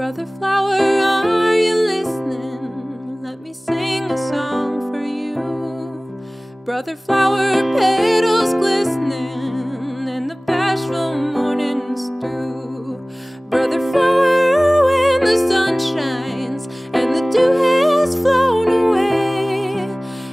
Brother Flower, are you listening? Let me sing a song for you. Brother Flower, petals glistening in the bashful morning's dew. Brother Flower, when the sun shines and the dew has flown away.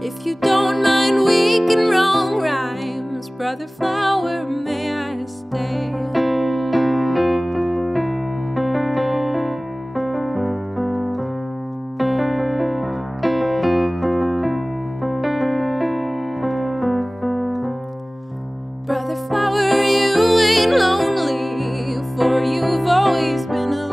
If you don't mind weak and wrong rhymes, Brother Flower, may I stay?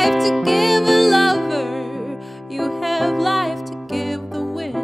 Life to give a lover, you have life to give the wind.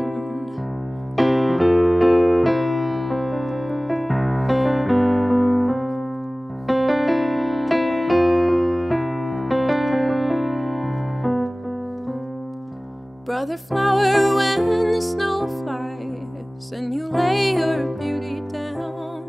Brother flower, when the snow flies and you lay your beauty down.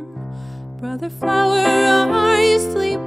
Brother flower, are you sleeping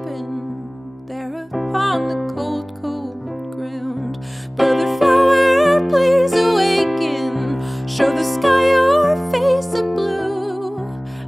the sky your face of blue.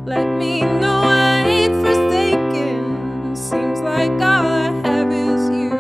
Let me know I ain't forsaken. Seems like all I have is you.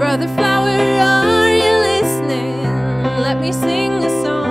Brother Flower, are you listening? Let me sing a song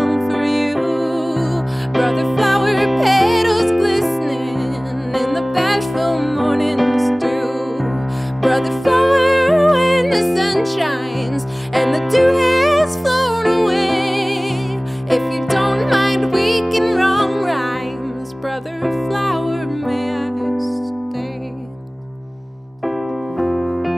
the sun shines and the dew has flown away. If you don't mind we can wrong rhymes, brother flower man.